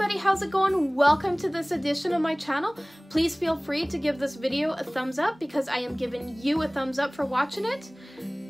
everybody, how's it going? Welcome to this edition of my channel. Please feel free to give this video a thumbs up because I am giving you a thumbs up for watching it.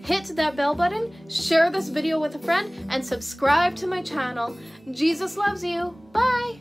Hit that bell button, share this video with a friend, and subscribe to my channel. Jesus loves you. Bye!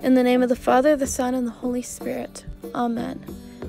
In the name of the Father, the Son, and the Holy Spirit. Amen.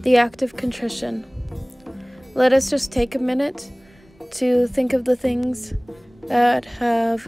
The act of contrition. Let us just take a minute to think of the things that have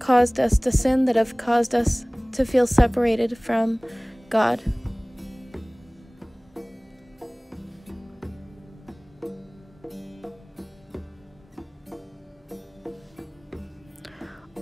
caused us to sin, that have caused us to feel separated from God.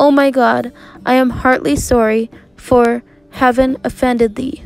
Oh my God, I am heartily sorry for having offended thee,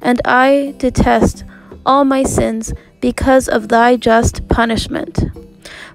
and I detest all my sins because of thy just punishment,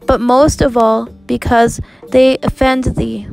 but most of all because they offend thee.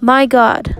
My God,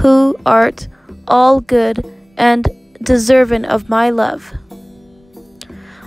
who art all good and deserving of my love.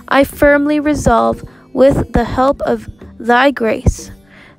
I firmly resolve, with the help of thy grace,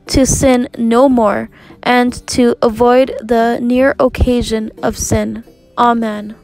to sin no more and to avoid the near occasion of sin. Amen.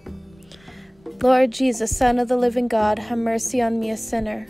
Lord Jesus, Son of the living God, have mercy on me, a sinner.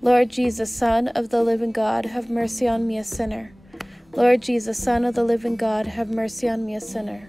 Lord Jesus, Son of the living God, have mercy on me, a sinner. Lord Jesus, Son of the living God, have mercy on me, a sinner.